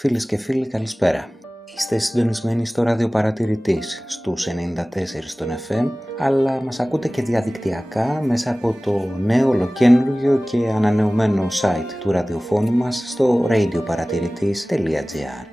Φίλες και φίλοι καλησπέρα. Είστε συντονισμένοι στο ραδιοπαρατηρητής στους 94 στον FM, αλλά μας ακούτε και διαδικτυακά μέσα από το νέο, ολοκένουργιο και ανανεωμένο site του ραδιοφώνου μας στο radioparatiritis.gr.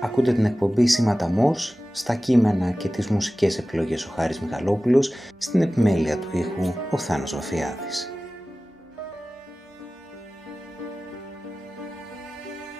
Ακούτε την εκπομπή Σήματα Μόρς, στα κείμενα και τις μουσικές επιλογές ο Χάρης Μιχαλόπουλος, στην επιμέλεια του ήχου ο Θάνος Βαφιάδης.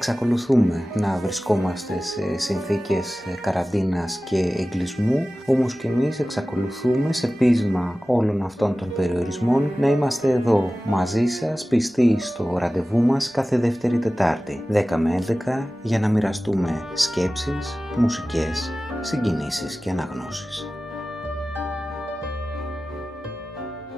Εξακολουθούμε να βρισκόμαστε σε συνθήκες καραντίνας και εγκλισμού, όμως και εμείς εξακολουθούμε σε πείσμα όλων αυτών των περιορισμών να είμαστε εδώ μαζί σας, πιστοί στο ραντεβού μας κάθε δεύτερη Τετάρτη, 10 με 11, για να μοιραστούμε σκέψεις, μουσικές, συγκινήσεις και αναγνώσεις.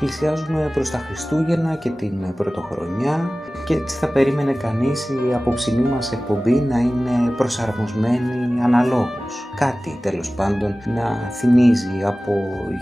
Πλησιάζουμε προς τα Χριστούγεννα και την Πρωτοχρονιά και έτσι θα περίμενε κανείς η απόψινή μας εκπομπή να είναι προσαρμοσμένη αναλόγως. Κάτι τέλος πάντων να θυμίζει από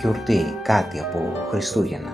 γιορτή, κάτι από Χριστούγεννα.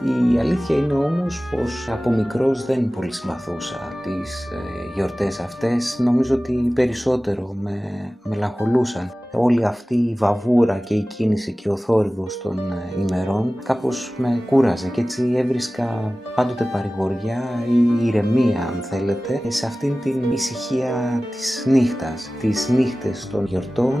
Η αλήθεια είναι όμως πως από μικρός δεν πολύ συμπαθούσα τις ε, γιορτές αυτές. Νομίζω ότι περισσότερο με μελαγχολούσαν όλη αυτή η βαβούρα και η κίνηση και ο θόρυβος των ε, ημερών κάπως με κούραζε και έτσι έβρισκα πάντοτε παρηγοριά ή ηρεμία αν θέλετε σε αυτήν την ησυχία της νύχτας, τις νύχτες των γιορτών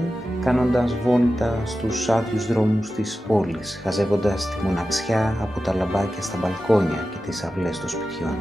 κάνοντας βόλτα στους άδειους δρόμους της πόλης, χαζεύοντας τη μοναξιά από τα λαμπάκια στα μπαλκόνια και τις αυλές των σπιτιών.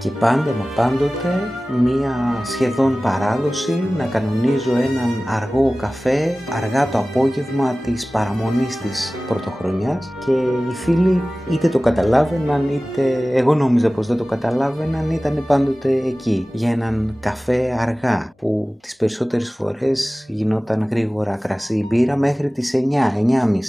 Και πάντα μα πάντοτε μία σχεδόν παράδοση να κανονίζω έναν αργό καφέ αργά το απόγευμα της παραμονής της πρωτοχρονιάς. Και οι φίλοι είτε το καταλάβαιναν είτε εγώ νόμιζα πως δεν το καταλάβαιναν ήταν πάντοτε εκεί για έναν καφέ αργά που τις περισσότερες φορές γινόταν γρήγορα κρασί μπύρα μέχρι τις 9,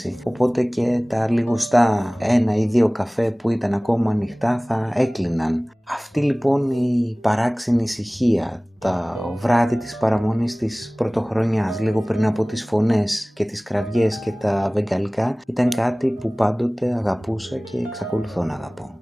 9.30 οπότε και τα λιγοστά ένα ή δύο καφέ που ήταν ακόμα ανοιχτά θα έκλειναν αυτή λοιπόν η παράξενη ησυχία, τα βράδυ της παραμονής της πρωτοχρονιάς, λίγο πριν από τις φωνές και τις κραυγές και τα βεγγαλικά, ήταν κάτι που πάντοτε αγαπούσα και εξακολουθώ να αγαπώ.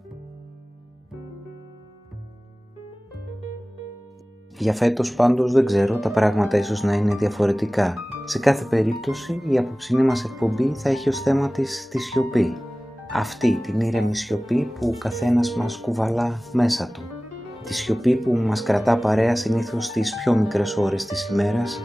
Για φέτος πάντως δεν ξέρω, τα πράγματα ίσως να είναι διαφορετικά. Σε κάθε περίπτωση η απόψινή μας εκπομπή θα έχει ως θέμα της της σιωπή αυτή την ήρεμη σιωπή που ο καθένας μας κουβαλά μέσα του. Τη σιωπή που μας κρατά παρέα συνήθως στις πιο μικρές ώρες της ημέρας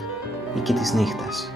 ή και της νύχτας.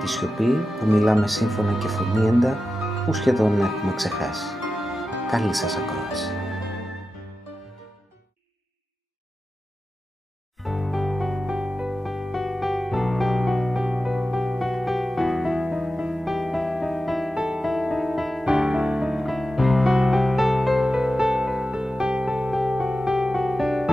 Τη σιωπή που μιλάμε σύμφωνα και φωνήεντα που σχεδόν έχουμε ξεχάσει. Καλή σας ακρόαση.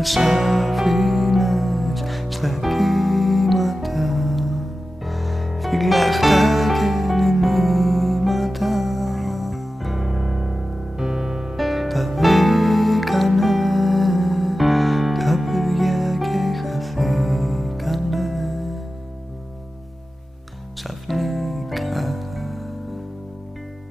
myself.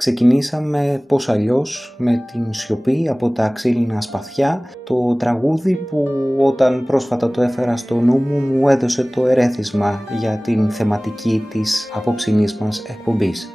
Ξεκινήσαμε πώς αλλιώς με την σιωπή από τα ξύλινα σπαθιά, το τραγούδι που όταν πρόσφατα το έφερα στο νου μου μου έδωσε το ερέθισμα για την θεματική της απόψινής μας εκπομπής.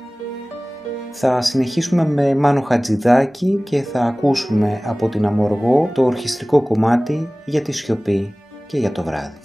Θα συνεχίσουμε με Μάνο Χατζηδάκη και θα ακούσουμε από την Αμοργό το ορχιστρικό κομμάτι για τη σιωπή και για το βράδυ.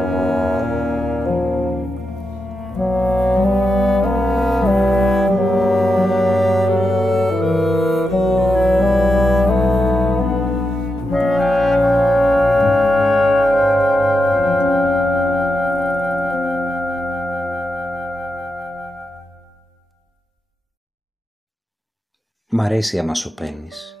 Αρέσει άμα σωπαίνεις.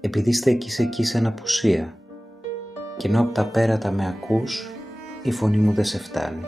Επειδή στέκεις εκεί σε ένα πουσία και ενώ απ' τα πέρατα με ακούς, η φωνή μου δεν σε φτάνει.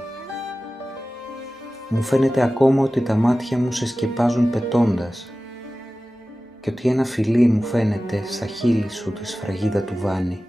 Μου φαίνεται ακόμα ότι τα μάτια μου σε σκεπάζουν πετώντας και ότι ένα φιλί μου φαίνεται στα χείλη σου τη σφραγίδα του βάνη.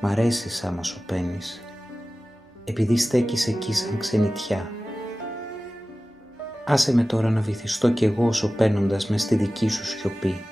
Μ' αρέσεις άμα σωπαίνεις, επειδή στέκεις εκεί σαν ξενιτιά. Άσε με τώρα να βυθιστώ κι εγώ σωπαίνοντας μες στη δική σου σιωπή.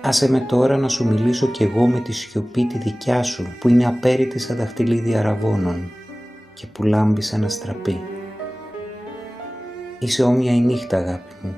Άσε με τώρα να σου μιλήσω κι εγώ με τη σιωπή τη δικιά σου που είναι απέριτης σαν δαχτυλίδι αραβώνων και που λάμπει σαν ένα στραπή. Είσαι όμοια η νύχτα αγάπη μου,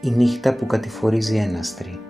η νύχτα που κατηφορίζει έναστρη.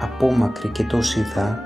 Απόμακρη και τόση δά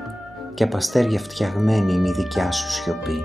και απ' αστέρια φτιαγμένη είναι η δικιά σου σιωπή.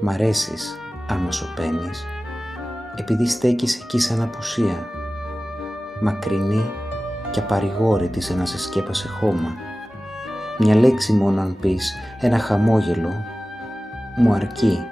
Μ' αρέσεις αμεσοπαίνεις επειδή στέκεις εκεί σαν απουσία, μακρινή και απαρηγόρητη σε να σε σκέπασε χώμα. Μια λέξη μόνο αν πεις, ένα χαμόγελο, μου αρκεί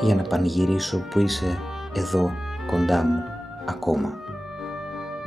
για να πανηγυρίσω που είσαι εδώ κοντά μου ακόμα.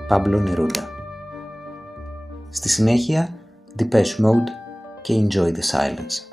Πάμπλο Νερούντα Στη συνέχεια, Depeche Mode και Enjoy the Silence.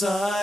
side.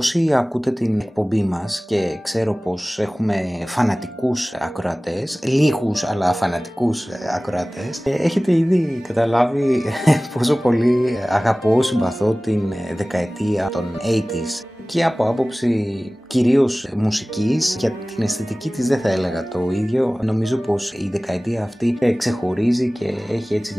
Όσοι ακούτε την εκπομπή μας και ξέρω πως έχουμε φανατικούς ακροατές, λίγους αλλά φανατικούς ακροατές, ε, έχετε ήδη καταλάβει πόσο πολύ αγαπώ, συμπαθώ την δεκαετία των 80s και από άποψη κυρίως μουσικής για την αισθητική της δεν θα έλεγα το ίδιο. Νομίζω πως η δεκαετία αυτή ξεχωρίζει και έχει έτσι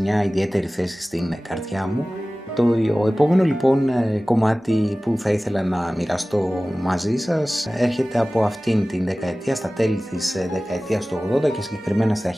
μια ιδιαίτερη θέση στην καρδιά μου το επόμενο λοιπόν ε, κομμάτι που θα ήθελα να μοιραστώ μαζί σας έρχεται από αυτήν την δεκαετία, στα τέλη της ε, δεκαετίας του 80 και συγκεκριμένα στα 1987.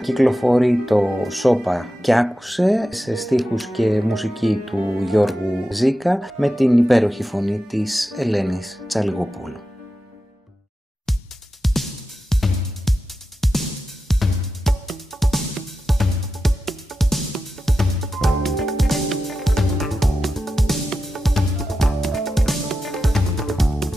Κυκλοφορεί το Σόπα και άκουσε σε στίχους και μουσική του Γιώργου Ζήκα με την υπέροχη φωνή της Ελένης Τσαλιγοπούλου.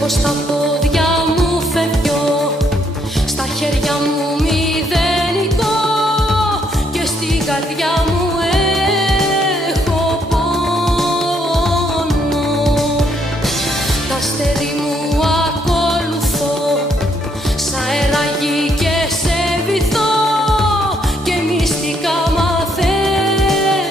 Gostar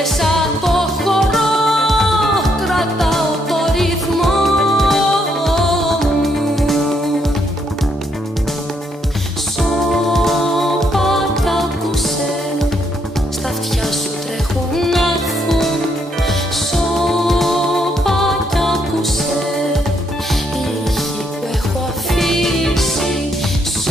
besar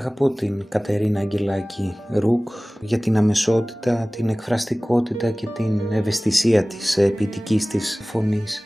Αγαπώ την Κατερίνα Αγγελάκη Ρουκ για την αμεσότητα, την εκφραστικότητα και την ευαισθησία της ποιητικής της φωνής.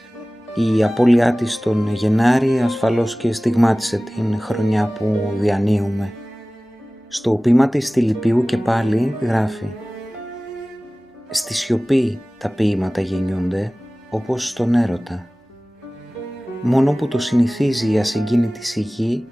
Η απώλειά της τον Γενάρη ασφαλώς και στιγμάτισε την χρονιά που διανύουμε. Στο ποίημα της στη Λυπίου και πάλι γράφει «Στη σιωπή τα ποίηματα γεννιούνται όπως στον έρωτα. Μόνο που το συνηθίζει η ασυγκίνητη σιγή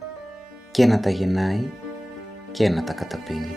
και να τα γεννάει και να τα καταπίνει.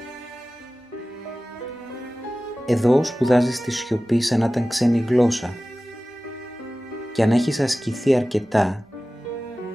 Εδώ σπουδάζεις τη σιωπή σαν να ήταν ξένη γλώσσα και αν έχεις ασκηθεί αρκετά,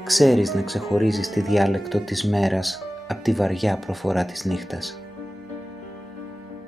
ξέρεις να ξεχωρίζεις τη διάλεκτο της μέρας από τη βαριά προφορά της νύχτας.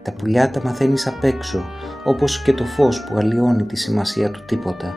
Τα πουλιά τα μαθαίνεις απ' έξω, όπως και το φως που αλλοιώνει τη σημασία του τίποτα.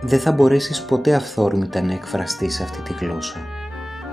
Δεν θα μπορέσεις ποτέ αυθόρμητα να εκφραστείς αυτή τη γλώσσα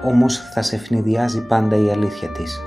όμως θα σε ευνηδιάζει πάντα η αλήθεια της.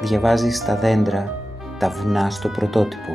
Διαβάζεις τα δέντρα, τα βουνά στο πρωτότυπο.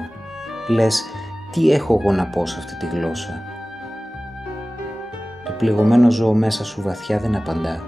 Λες, τι έχω εγώ να πω σε αυτή τη γλώσσα; Το πληγωμένο ζώο μέσα σου βαθιά δεν απαντά.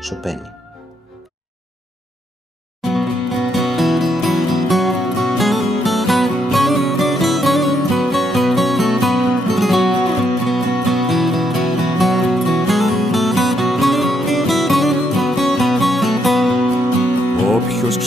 Σωπαίνει.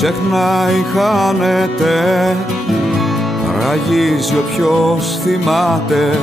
Ξεχνάει χάνεται. Ραγίζει όποιος θυμάται.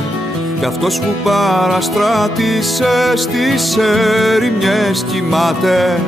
Κι αυτός που παραστράτησε στις ερημιές κοιμάται.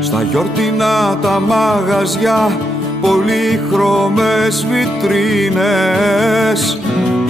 Στα γιορτινά τα μαγαζιά πολύχρωμες βιτρίνες.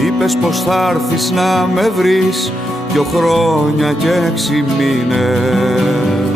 Είπες πως θα έρθεις να με βρεις δυο χρόνια και έξι μήνες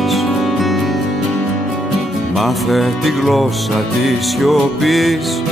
Μάθε τη γλώσσα της σιωπής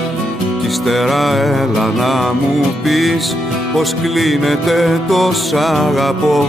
κι ύστερα έλα να μου πεις πως κλείνεται το σ' αγαπώ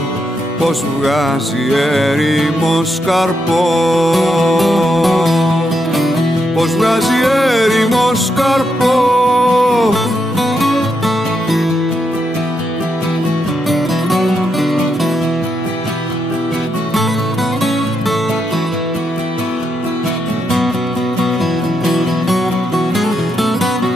πως βγάζει έρημος καρπό. Πως βγάζει έρημος καρπό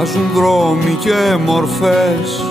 Αλλάζουν δρόμοι και μορφές.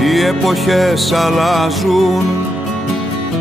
Οι εποχές αλλάζουν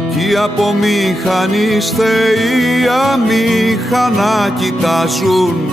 Κι οι απομηχανείς θεοί αμήχανα κοιτάζουν.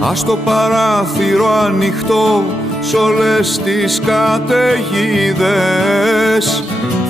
Ας το παράθυρο ανοιχτό σ' όλες τις καταιγίδες.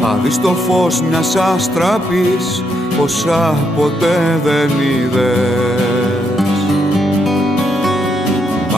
Θα δεις το φως μιας αστραπής πως ποτέ δεν είδες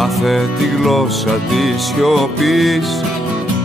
Μάθε τη γλώσσα της σιωπής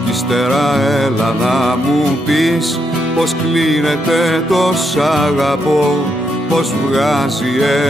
κι ύστερα έλα να μου πεις πως κλείνεται το σ' αγαπώ πως βγάζει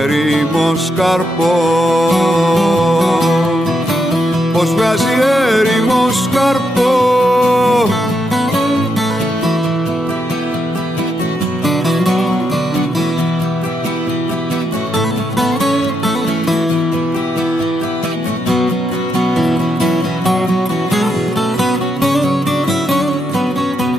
έρημος καρπός. Πως βγάζει έρημος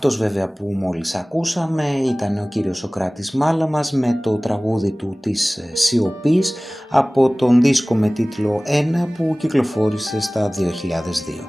Αυτός βέβαια που μόλις ακούσαμε ήταν ο κύριος Σοκράτης Μάλαμας με το τραγούδι του της ε, Σιωπής από τον δίσκο με τίτλο 1 που κυκλοφόρησε στα 2002.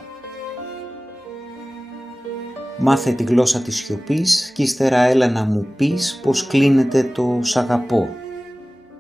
Μάθε τη γλώσσα της σιωπής και ύστερα έλα να μου πεις πως κλείνεται το σαγαπό.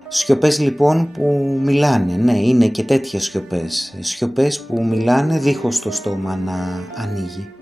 Σιωπές λοιπόν που μιλάνε, ναι είναι και τέτοιες σιωπές, σιωπές που μιλάνε δίχως το στόμα να ανοίγει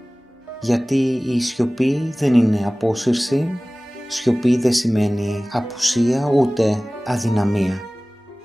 γιατί η σιωπή δεν είναι απόσυρση, σιωπή δεν σημαίνει απουσία ούτε αδυναμία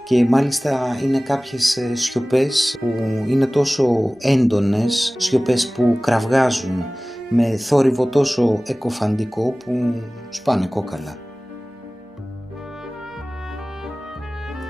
και μάλιστα είναι κάποιες ε, σιωπές που είναι τόσο έντονες, σιωπές που κραυγάζουν με θόρυβο τόσο εκοφαντικό που σπάνε κόκαλα.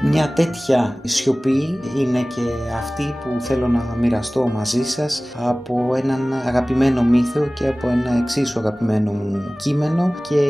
Μια τέτοια σιωπή είναι και αυτή που θέλω να μοιραστώ μαζί σας από έναν αγαπημένο μύθο και από ένα εξίσου αγαπημένο μου κείμενο. Και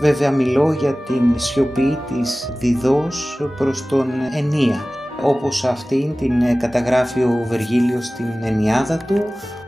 βέβαια μιλώ για την σιωπή της Διδός προς τον Ενία όπως αυτήν την καταγράφει ο Βεργίλιος στην Ενιάδα του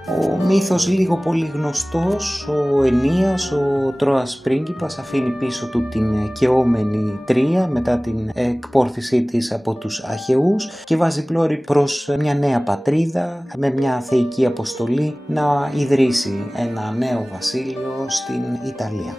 ο μύθος λίγο πολύ γνωστός, ο Ενίας, ο Τρώας πρίγκιπας αφήνει πίσω του την κεόμενη τρία μετά την εκπόρθησή της από τους Αχαιούς και βάζει πλώρη προς μια νέα πατρίδα με μια θεϊκή αποστολή να ιδρύσει ένα νέο βασίλειο στην Ιταλία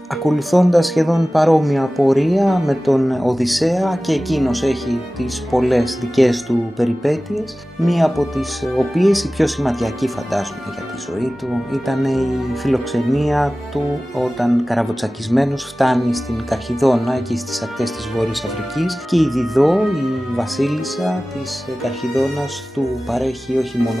ακολουθώντας σχεδόν παρόμοια πορεία με τον Οδυσσέα και εκείνος έχει τις πολλές δικές του περιπέτειες μία από τις οποίες η πιο σημαντική φαντάζομαι για τη ζωή του ήταν η φιλοξενία του όταν καραβοτσακισμένος φτάνει στην Καρχιδόνα εκεί στις ακτές της Βόρειας Αφρικής και η Διδό, η βασίλισσα της Καρχιδόνας του παρέχει όχι μόνο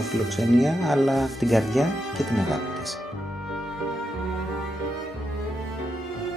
φιλοξενία αλλά την καρδιά και την αγάπη της.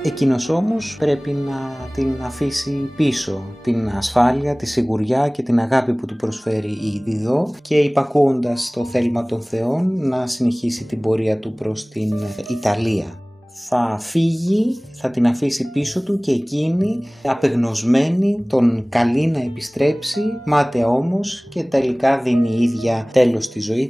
Εκείνος όμως πρέπει να την αφήσει πίσω την ασφάλεια, τη σιγουριά και την αγάπη που του προσφέρει η Διδό και υπακούοντας το θέλημα των θεών να συνεχίσει την πορεία του προς την Ιταλία. Θα φύγει, θα την αφήσει πίσω του και εκείνη απεγνωσμένη τον καλεί να επιστρέψει, μάταια όμως και τελικά δίνει η ίδια τέλος στη ζωή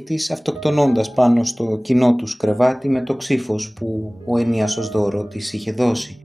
της αυτοκτονώντας πάνω στο κοινό τους κρεβάτι με το ξύφος που ο Ενίας ως δώρο της είχε δώσει.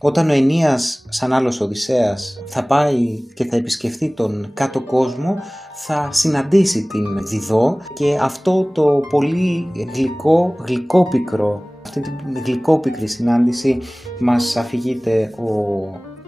Όταν ο Ενίας, σαν άλλος Οδυσσέας, θα πάει και θα επισκεφθεί τον κάτω κόσμο, θα συναντήσει την Διδό και αυτό το πολύ γλυκό, γλυκόπικρο, αυτή την γλυκόπικρη συνάντηση μας αφηγείται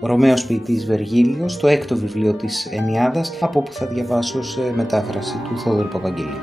ο Ρωμαίος ποιητής Βεργίλιος, το έκτο βιβλίο της Ενιάδας, από όπου θα διαβάσω σε μετάφραση του Θόδωρου Παπαγγελίου.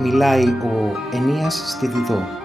Μιλάει ο Ενίας στη Διδό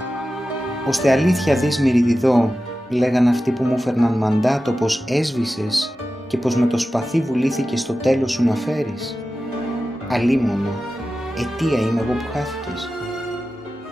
ώστε αλήθεια δεις μυριδιδό, λέγαν αυτοί που μου φέρναν μαντάτο πως έσβησες και πως με το σπαθί βουλήθηκε στο τέλος σου να φέρεις. Αλίμονο, αιτία είμαι εγώ που χάθηκες.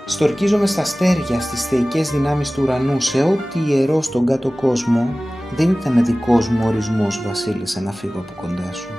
Στορκίζομαι στα στέρια, στις θεϊκές δυνάμεις του ουρανού, σε ό,τι ιερό στον κάτω κόσμο, δεν ήταν δικός μου ορισμός βασίλισσα να φύγω από κοντά σου.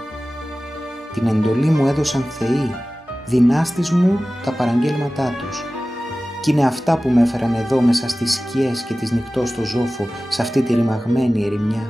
Την εντολή μου έδωσαν θεοί, δυνάστης μου τα παραγγέλματά τους, κι είναι αυτά που με έφεραν εδώ μέσα στις σκιές και τις νυχτό στο ζόφο, σε αυτή τη ρημαγμένη ερημιά.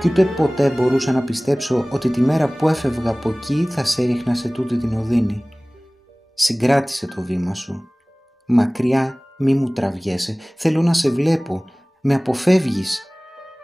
Κι ούτε ποτέ μπορούσα να πιστέψω ότι τη μέρα που έφευγα από εκεί θα σε έριχνα σε τούτη την οδύνη. Συγκράτησε το βήμα σου. Μακριά μη μου τραβιέσαι, θέλω να σε βλέπω, με αποφεύγεις.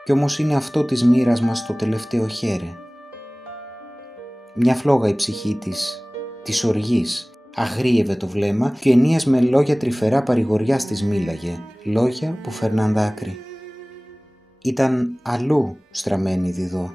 Κι όμως είναι αυτό της μοίρας μας το τελευταίο χέρι. Μια φλόγα η ψυχή της, της οργής, αγρίευε το βλέμμα και ενίας με λόγια τρυφερά παρηγοριά της μίλαγε, λόγια που φέρναν δάκρυ. Ήταν αλλού στραμμένη διδό.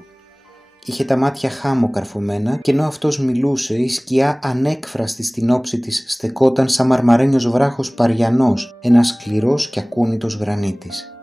Είχε τα μάτια χάμω καρφωμένα και ενώ αυτός μιλούσε η σκιά ανέκφραστη στην όψη της στεκόταν σαν μαρμαρένιος βράχος παριανός, ένας σκληρός και ακούνητος γρανίτης.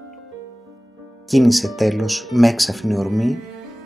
Κίνησε τέλος με έξαφνη ορμή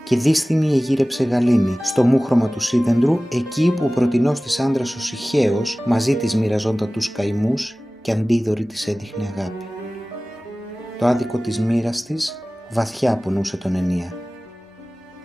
και δύστημη εγύρεψε γαλήνη στο μούχρωμα του σίδεντρου εκεί που ο πρωτινός της άντρας ο Σιχαίος μαζί της μοιραζόνταν τους καημούς και αντίδωρη της έδειχνε αγάπη. Το άδικο της μοίρας της βαθιά πονούσε τον Ενία.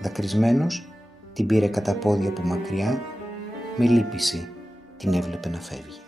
Δακρυσμένος την πήρε κατά πόδια από μακριά, με λύπηση την έβλεπε να φεύγει.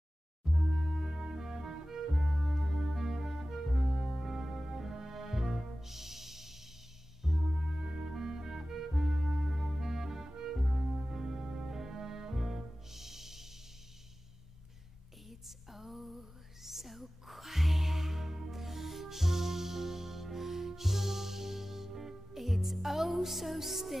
So still.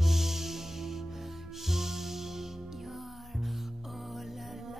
Shh, shh. You're all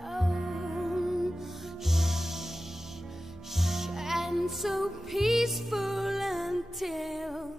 alone. Shh, shh. And so peaceful until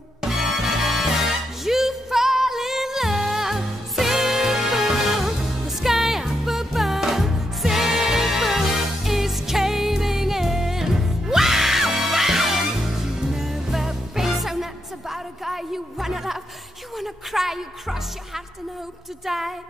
wanna cry, you cross your heart and hope to die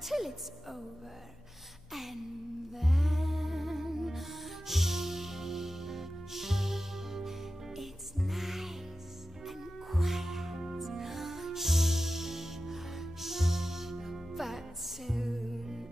till it's over. And then, shh, shh, it's nice and quiet. Shh, shh, but soon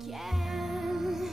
again,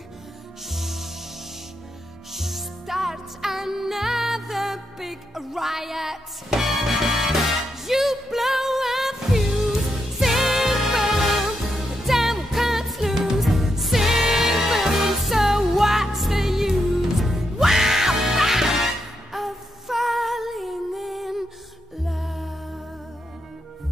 shh, shh starts another big riot.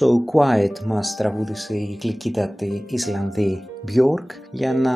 So Quiet μας τραγούδισε η γλυκύτατη Ισλανδή Björk για να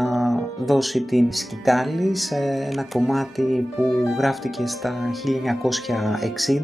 δώσει την σκυτάλη σε ένα κομμάτι που γράφτηκε στα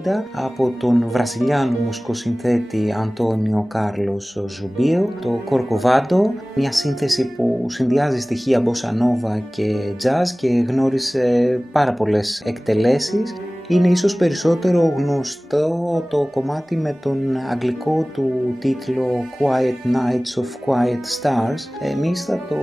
1960 από τον βραζιλιάνο μουσικοσυνθέτη Αντόνιο Κάρλος Ζομπίμ, το Κορκοβάντο, μια σύνθεση που συνδυάζει στοιχεία μποσανόβα και jazz και γνώρισε πάρα πολλές εκτελέσεις είναι ίσως περισσότερο γνωστό το κομμάτι με τον αγγλικό του τίτλο Quiet Nights of Quiet Stars. Εμείς θα το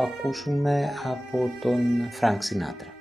ακούσουμε από τον Frank Sinatra.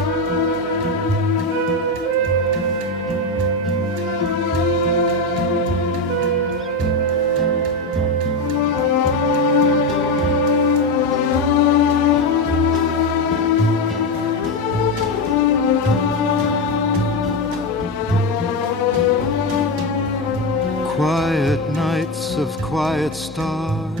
Quiet stars,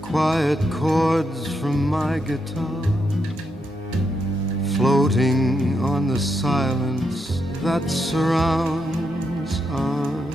quiet chords from my guitar, floating on the silence that surrounds us.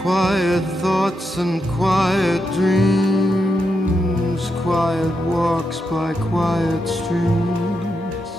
Quiet thoughts and quiet dreams, quiet walks by quiet streams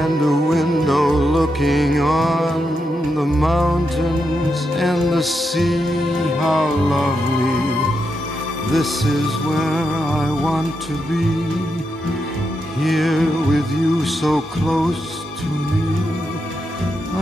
and a window looking on the mountains and the sea. How lovely! This is where I want to be. Here with you so close to me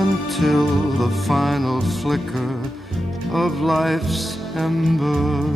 until the final flicker of life's ember.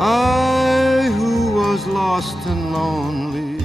I who was lost and lonely,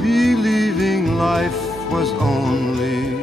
believing life was only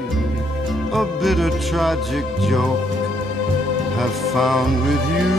a bitter tragic joke, have found with you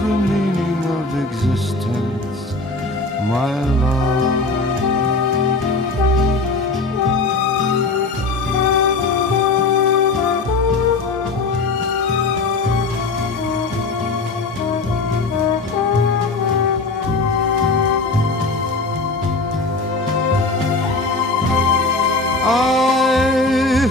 the meaning of existence, my love.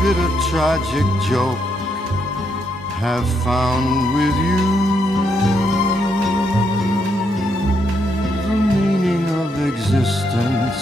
Bitter tragic joke, have found with you the meaning of existence.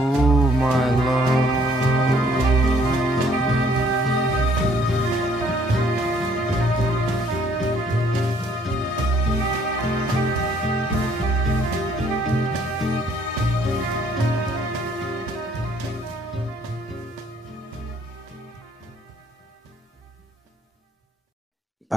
Oh, my love.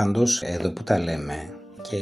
Πάντως, εδώ που τα λέμε και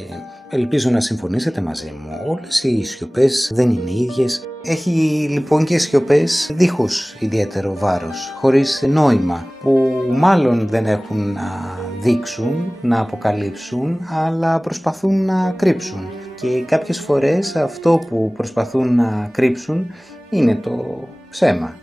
ελπίζω να συμφωνήσετε μαζί μου, όλες οι σιωπές δεν είναι ίδιες. Έχει λοιπόν και σιωπές δίχως ιδιαίτερο βάρος, χωρίς νόημα, που μάλλον δεν έχουν να δείξουν, να αποκαλύψουν, αλλά προσπαθούν να κρύψουν. Και κάποιες φορές αυτό που προσπαθούν να κρύψουν είναι το ψέμα.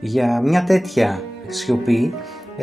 Για μια τέτοια σιωπή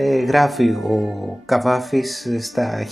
ε, γράφει ο Καβάφης στα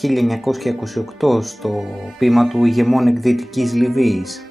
1928 στο ποίημα του ηγεμόν εκδυτικής Λιβύης.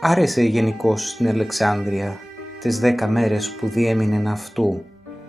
Άρεσε γενικώς στην Αλεξάνδρεια τις δέκα μέρες που διέμεινε αυτού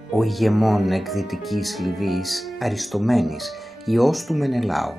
ο ηγεμόν εκδυτικής Λιβύης Αριστομένης, ιός του Μενελάου.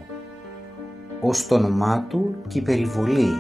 Ως το όνομά του και η περιβολή,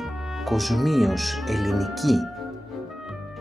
κοσμίως ελληνική,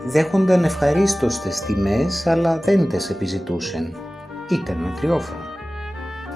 δέχονταν ευχαρίστως τες τιμές, αλλά δεν τες επιζητούσεν. Ήταν μετριόφωνο.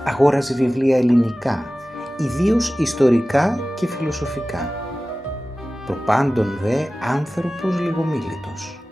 Αγόραζε βιβλία ελληνικά, ιδίως ιστορικά και φιλοσοφικά. Προπάντων δε άνθρωπος λιγομίλητος.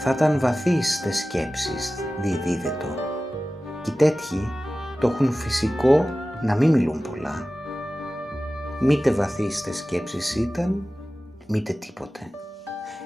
Θα ήταν βαθύς τες σκέψεις, διεδίδετο. Κι τέτοιοι το έχουν φυσικό να μην μιλούν πολλά. Μήτε βαθύς τες σκέψεις ήταν, μήτε τίποτε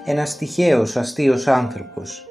ένας τυχαίος αστείος άνθρωπος.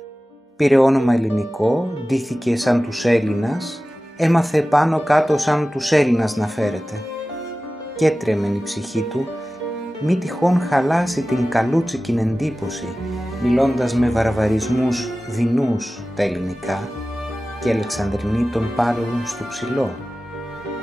Πήρε όνομα ελληνικό, ντύθηκε σαν τους Έλληνας, έμαθε πάνω κάτω σαν τους Έλληνας να φέρεται. Κι έτρεμεν η ψυχή του, μη τυχόν χαλάσει την καλούτσικη εντύπωση, μιλώντας με βαρβαρισμούς δεινούς τα ελληνικά και Αλεξανδρινοί τον πάρουν στο ψηλό,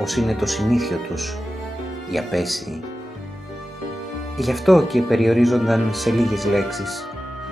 ως είναι το συνήθιο τους, η απέση Γι' αυτό και περιορίζονταν σε λίγες λέξεις,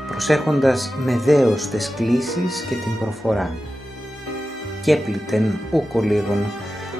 προσέχοντας με δέος τις κλήσεις και την προφορά. Και έπλητεν ούκο λίγον,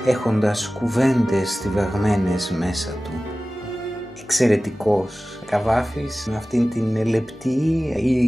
έχοντας κουβέντες στιβαγμένες μέσα του. Εξαιρετικός Καβάφης με αυτήν την λεπτή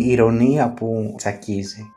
ηρωνία που τσακίζει.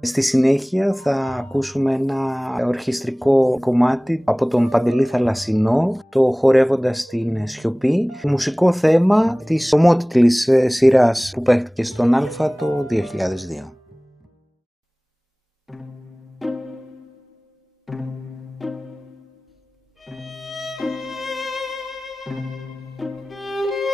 Στη συνέχεια θα ακούσουμε ένα ορχιστρικό κομμάτι από τον Παντελή Θαλασσινό, το χορεύοντας την σιωπή, μουσικό θέμα της ομότιτλης σειράς που παίχτηκε στον Α το 2002.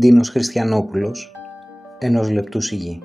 Ντίνος Χριστιανόπουλος, ενός λεπτού σιγή.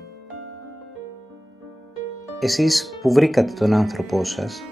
Εσείς που βρήκατε τον άνθρωπό σας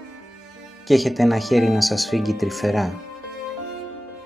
και έχετε ένα χέρι να σας φύγει τρυφερά,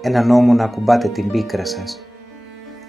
ένα νόμο να ακουμπάτε την πίκρα σας,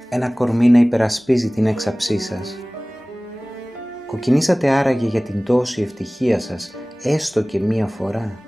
ένα κορμί να υπερασπίζει την έξαψή σας. Κοκκινήσατε άραγε για την τόση ευτυχία σας, έστω και μία φορά.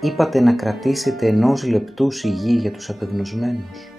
Είπατε να κρατήσετε ενός λεπτού σιγή για τους απεγνωσμένους.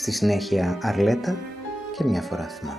Στη συνέχεια Αρλέτα και μια φορά θυμάμαι.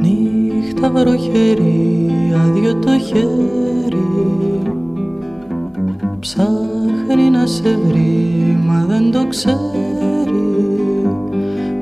Νύχτα βροχερή, άδειο το χέρι. Ψάχνει να σε βρει, μα δεν το ξέρει.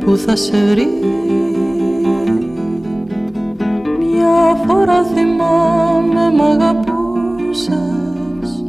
Πού θα σε βρει; Μια φορά θυμάμαι μ' αγαπούσες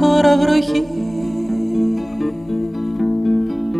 Τώρα βροχή.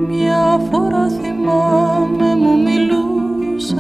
Μια φορά θυμάμαι μου μιλούσες.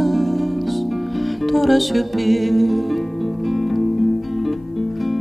Τώρα σιωπή.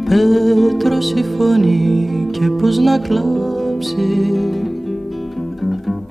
Πέτρος η φωνή και πως να κλάψει.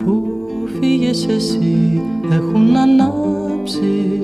Που φύγες εσύ έχουν ανάψει.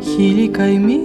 Χίλιοι καημοί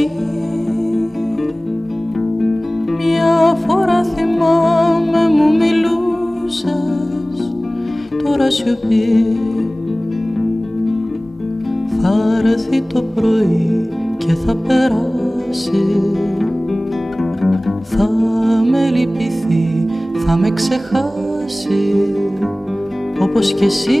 όπως κι εσύ.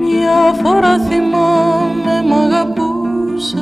Μια φορά θυμάμαι μ' αγαπούσες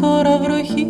τώρα βροχή.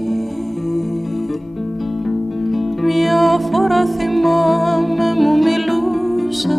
Μια φορά θυμάμαι μου μιλούσες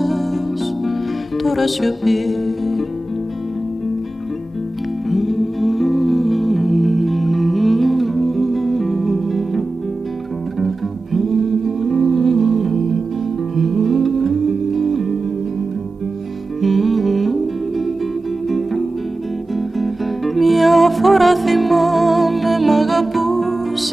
τώρα σιωπή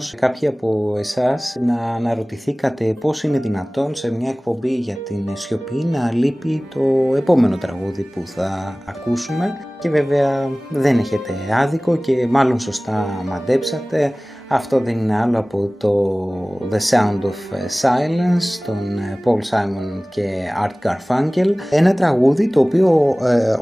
Ενδεχομένως κάποιοι από εσάς να αναρωτηθήκατε πώς είναι δυνατόν σε μια εκπομπή για την σιωπή να λείπει το επόμενο τραγούδι που θα ακούσουμε. Και βέβαια δεν έχετε άδικο και μάλλον σωστά μαντέψατε αυτό δεν είναι άλλο από το The Sound of Silence των Paul Simon και Art Garfunkel. Ένα τραγούδι το οποίο ε,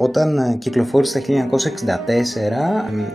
όταν κυκλοφόρησε τα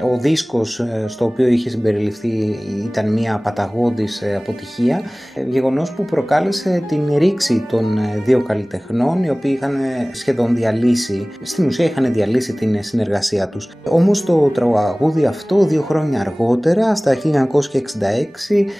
1964 ο δίσκος ε, στο οποίο είχε συμπεριληφθεί ήταν μια παταγώδης ε, αποτυχία ε, γεγονός που προκάλεσε την ρήξη των ε, δύο καλλιτεχνών οι οποίοι είχαν ε, σχεδόν διαλύσει στην ουσία είχαν διαλύσει την ε, συνεργασία τους. Όμως το τραγούδι αυτό δύο χρόνια αργότερα στα 1966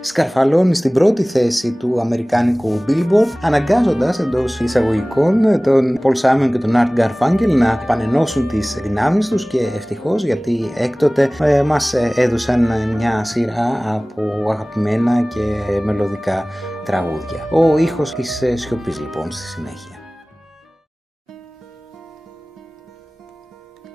σκαρφαλώνει στην πρώτη θέση του αμερικάνικου Billboard αναγκάζοντας εντός εισαγωγικών τον Paul Simon και τον Art Garfunkel να επανενώσουν τις δυνάμεις τους και ευτυχώς γιατί έκτοτε ε, μας ε, έδωσαν μια σειρά από αγαπημένα και μελωδικά τραγούδια. Ο ήχος της ε, σιωπής λοιπόν στη συνέχεια.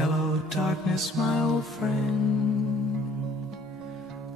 Hello, darkness, my old friend.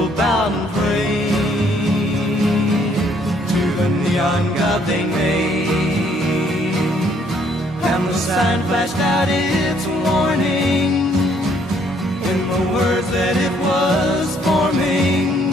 people bowed and prayed to the neon god they made. And the sign flashed out its warning in the words that it was forming.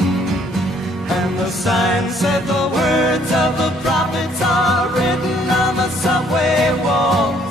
And the sign said the words of the prophets are written on the subway walls,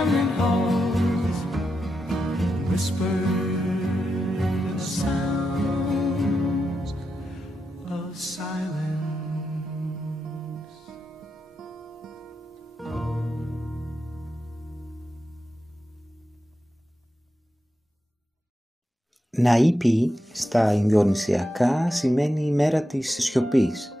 Ναΐπι στα Ινδονησιακά σημαίνει η μέρα της σιωπής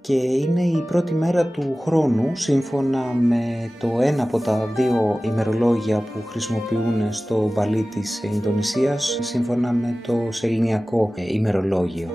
και είναι η πρώτη μέρα του χρόνου σύμφωνα με το ένα από τα δύο ημερολόγια που χρησιμοποιούν στο μπαλί της Ινδονησίας σύμφωνα με το σεληνιακό ημερολόγιο.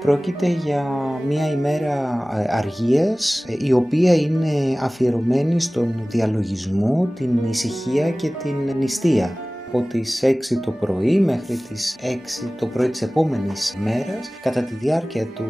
Πρόκειται για μια ημέρα ε, αργίας ε, η οποία είναι αφιερωμένη στον διαλογισμό, την ησυχία και την νηστεία από τις 6 το πρωί μέχρι τις 6 το πρωί της επόμενης μέρας κατά τη διάρκεια του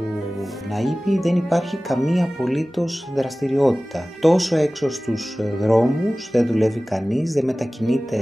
Ναΐπη δεν υπάρχει καμία απολύτως δραστηριότητα. Τόσο έξω στους δρόμους δεν δουλεύει κανείς, δεν μετακινείται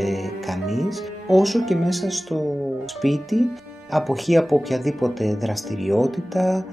κανείς, όσο και μέσα στο σπίτι αποχή από οποιαδήποτε δραστηριότητα,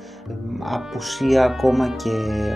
απουσία ακόμα και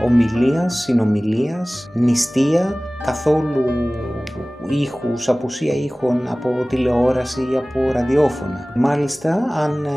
ομιλίας, συνομιλίας, νηστεία, καθόλου ήχους, απουσία ήχων από τηλεόραση ή από ραδιόφωνα. Μάλιστα, αν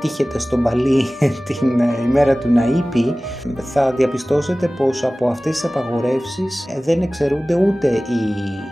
τύχετε στο μπαλί την ημέρα του Ναΐπη, θα διαπιστώσετε πως από αυτές τις απαγορεύσεις δεν εξαιρούνται ούτε οι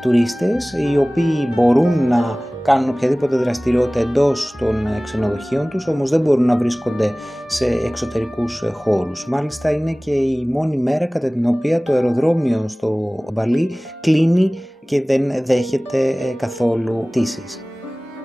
τουρίστες, οι οποίοι μπορούν να κάνουν οποιαδήποτε δραστηριότητα εντός των ξενοδοχείων τους, όμως δεν μπορούν να βρίσκονται σε εξωτερικούς χώρους. Μάλιστα είναι και η μόνη μέρα κατά την οποία το αεροδρόμιο στο Μπαλί κλείνει και δεν δέχεται καθόλου πτήσεις.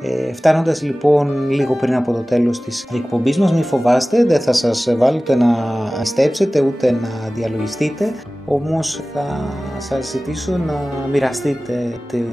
Ε, φτάνοντας λοιπόν λίγο πριν από το τέλος της εκπομπής μας, μην φοβάστε, δεν θα σας βάλω ούτε να στέψετε ούτε να διαλογιστείτε, όμως θα σας ζητήσω να μοιραστείτε την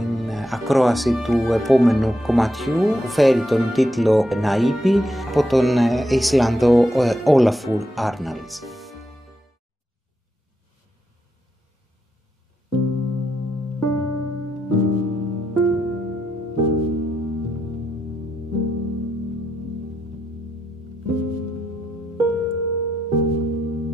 ακρόαση του επόμενου κομματιού που φέρει τον τίτλο «Ναΐπη» από τον Ισλανδό Όλαφουρ Άρναλτς.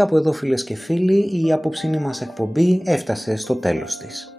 Κάπου εδώ φίλες και φίλοι η απόψινή μας εκπομπή έφτασε στο τέλος της.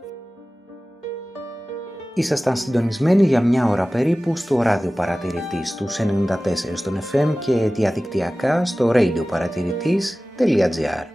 Ήσασταν συντονισμένοι για μια ώρα περίπου στο ράδιο παρατηρητής του 94 στον FM και διαδικτυακά στο radioparatηρητής.gr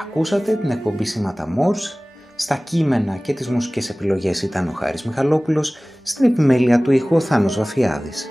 Ακούσατε την εκπομπή Σήματα Morse, στα κείμενα και τις μουσικές επιλογές ήταν ο Χάρης Μιχαλόπουλος, στην επιμέλεια του ήχου ο Θάνος Βαφιάδης.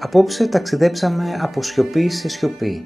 Απόψε ταξιδέψαμε από σιωπή σε σιωπή.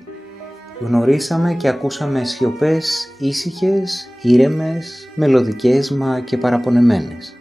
Γνωρίσαμε και ακούσαμε σιωπές ήσυχες, ήρεμες, μελωδικές μα και παραπονεμένες.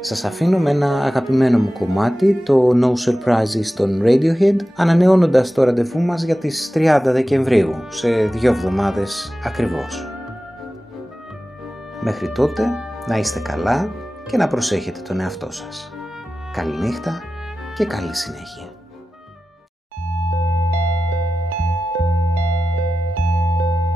Σας αφήνω με ένα αγαπημένο μου κομμάτι, το No Surprises των Radiohead, ανανεώνοντας το ραντεβού μας για τις 30 Δεκεμβρίου, σε δύο εβδομάδες ακριβώς. Μέχρι τότε, να είστε καλά και να προσέχετε τον εαυτό σας. Καληνύχτα και καλή συνέχεια.